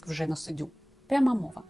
вже на суддю. Пряма мова.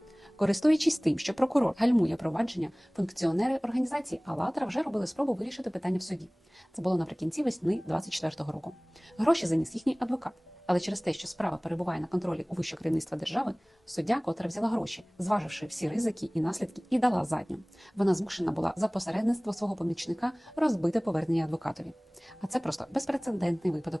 Користуючись тим, що прокурор гальмує провадження, функціонери організації «АЛЛАТРА» вже робили спробу вирішити питання в суді. Це було наприкінці весни 24-го року. Гроші заніс їхній адвокат. Але через те, що справа перебуває на контролі у вищого керівництва держави, суддя, котра взяла гроші, зваживши всі ризики і наслідки, і дала задню. Вона змушена була за посередництво свого помічника розбити повернення адвокатові. А це просто безпрецедентний випадок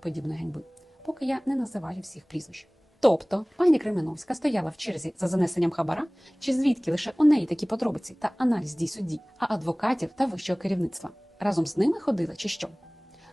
подібної ганьби. Поки я не називаю всіх прізвищ. Тобто пані Кременовська стояла в черзі за занесенням хабара, чи звідки лише у неї такі подробиці та аналіз дій судді, а адвокатів та вищого керівництва разом з ними ходила чи що?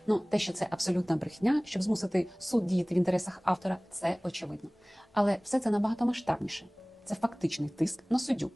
Ну, те, що це абсолютна брехня, щоб змусити суд діяти в інтересах автора, це очевидно. Але все це набагато масштабніше. Це фактичний тиск на суддю,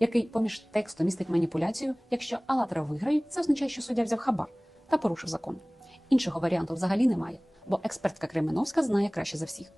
який поміж текстом містить маніпуляцію. Якщо Алатра виграють, це означає, що суддя взяв хабар та порушив закон. Іншого варіанту взагалі немає, бо експертка Кременовська знає краще за всіх.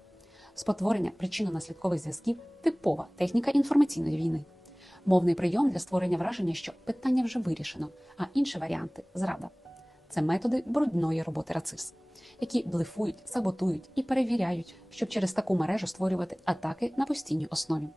Спотворення причинно-наслідкових зв'язків типова техніка інформаційної війни. Мовний прийом для створення враження, що питання вже вирішено, а інші варіанти зрада. Це методи брудної роботи РАЦИС, які блефують, саботують і перевіряють, щоб через таку мережу створювати атаки на постійній основі.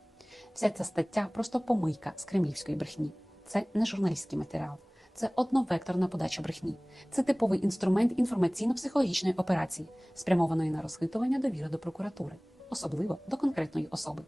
Вся ця стаття просто помийка з кремлівської брехні. Це не журналістський матеріал, це одновекторна подача брехні. Це типовий інструмент інформаційно-психологічної операції, спрямованої на розхитування довіри до прокуратури, особливо до конкретної особи.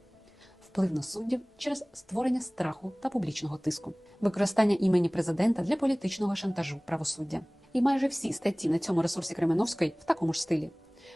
Вплив на суддів через створення страху та публічного тиску, використання імені президента для політичного шантажу правосуддя. І майже всі статті на цьому ресурсі Кременовської в такому ж стилі.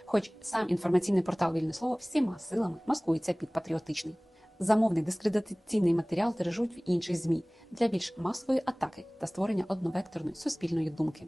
Хоч сам інформаційний портал Вільне слово всіма силами маскується під патріотичний. Замовний дискредитаційний матеріал тиражують в інших ЗМІ для більш масової атаки та створення одновекторної суспільної думки.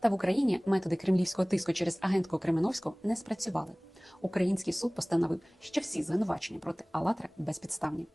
Та в Україні методи кремлівського тиску через агентку Кременовську не спрацювали. Український суд постановив, що всі звинувачення проти Алатра безпідставні.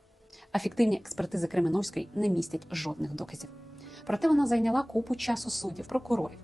А фіктивні експертизи Кременовської не містять жодних доказів. Проте вона зайняла купу часу суддів, прокурорів,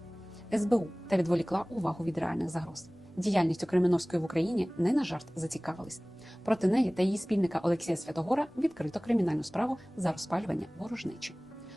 СБУ та відволікла увагу від реальних загроз. Діяльністю Кременовської в Україні не на жарт зацікавились. Проти неї та її спільника Олексія Святогора відкрито кримінальну справу за розпалювання ворожнечі.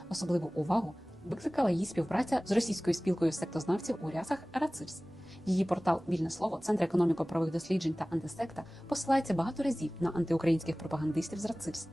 Особливу увагу викликала її співпраця з російською спілкою сектознавців у рясах РАЦИРС. Її портал Вільне слово, Центр економіко-правових досліджень та антисекта посилається багато разів на антиукраїнських пропагандистів з РАЦИРС.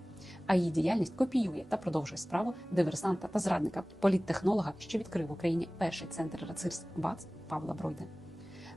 А її діяльність копіює та продовжує справу диверсанта та зрадника, політтехнолога, що відкрив в Україні перший центр РАЦИРС БАЦ Павла Бройда.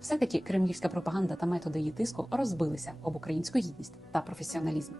Все-таки кремлівська пропаганда та методи її тиску розбилися об українську гідність та професіоналізм.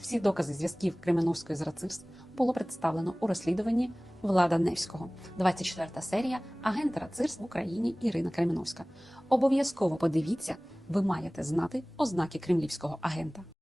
Всі докази зв'язків Кременовської з РАЦИРС було представлено у розслідуванні Влада Невського. 24 серія Агент РАЦИРС в Україні Ірина Кременовська. Обов'язково подивіться, ви маєте знати ознаки кремлівського агента.